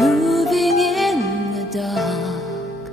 moving in the dark,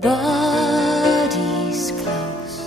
bodies close,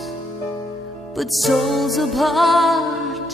but souls apart.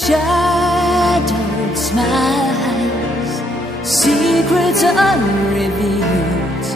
Shadowed smiles, secrets unrevealed.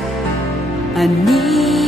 I need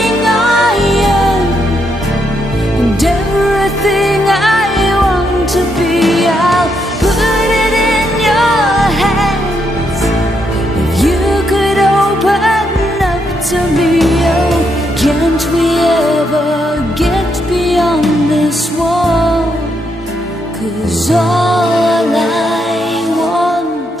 Cause all I want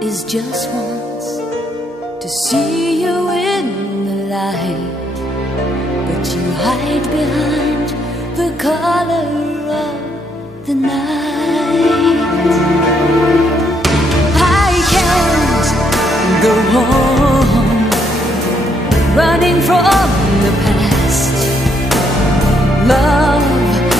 is just once to see you in the light. But you hide behind the color of the night.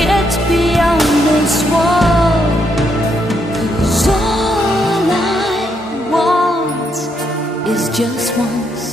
Get beyond this wall? 'Cause all I want is just once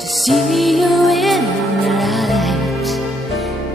to see you in the light,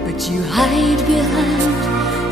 but you hide behind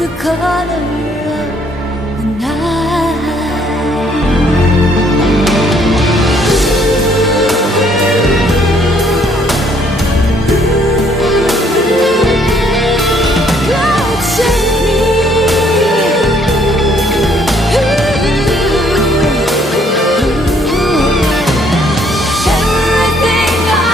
the color